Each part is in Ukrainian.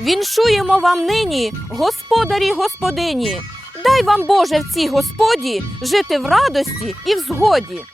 Віншуємо вам нині, господарі господині. Дай вам Боже в цій господі жити в радості і в згоді.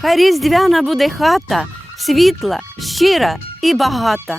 Хай різдвяна буде хата, світла, щира і багата.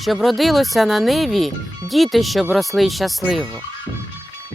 Щоб родилося на ниві, діти, щоб росли щасливо.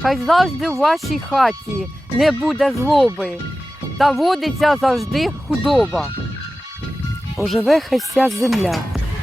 Хай завжди в вашій хаті не буде злоби, та водиться завжди худоба. Оживе хай вся земля,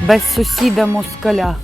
без сусіда москаля.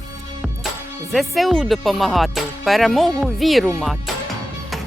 ЗСУ допомагати, перемогу віру мати.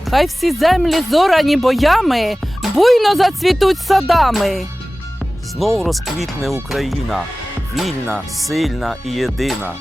Хай всі землі зорані боями, буйно зацвітуть садами. Знов розквітне Україна, вільна, сильна і єдина.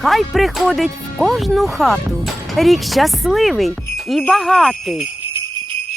Хай приходить в кожну хату рік щасливий і багатий.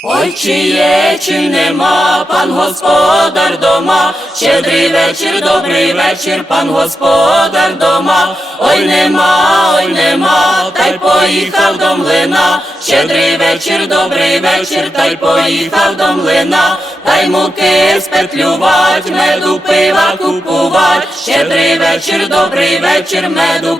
Ой, чи є, чи нема, пан господар дома, щедрий вечір, добрий вечір, пан господар дома, ой нема, ой нема, та й поїхав до млина, щедрий вечір, добрий вечір, та й поїхав до млина, та й муки спетлювать, меду пива купувать, щедрий вечір, добрий вечір, меду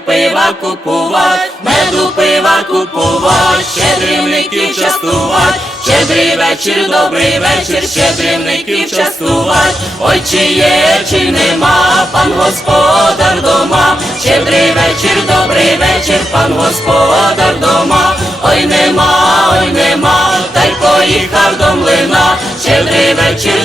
пива купувать, меду пива купувать, щедрівників частувать, щедрий вечір, добрий вечір, щедрівників частувать, ой чи є, чи нема, пан господар дома, щедрий вечір, добрий вечір, пан господар дома, ой нема, ой нема, та й поїхав до млина, щедрий вечір,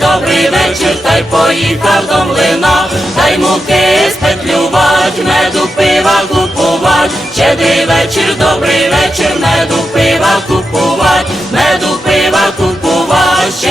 добрий вечір, та й поїхав до млина, та й муки спетлювать, меду пива купувать, щедрий вечір, добрий вечір, меду пива купувать, меду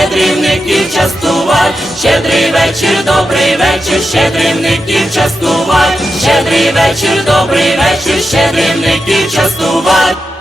щедрівників частувать, щедрий вечір, добрий вечір, щедрівників частувать, щедрий вечір, добрий вечір, щедрівників частувать.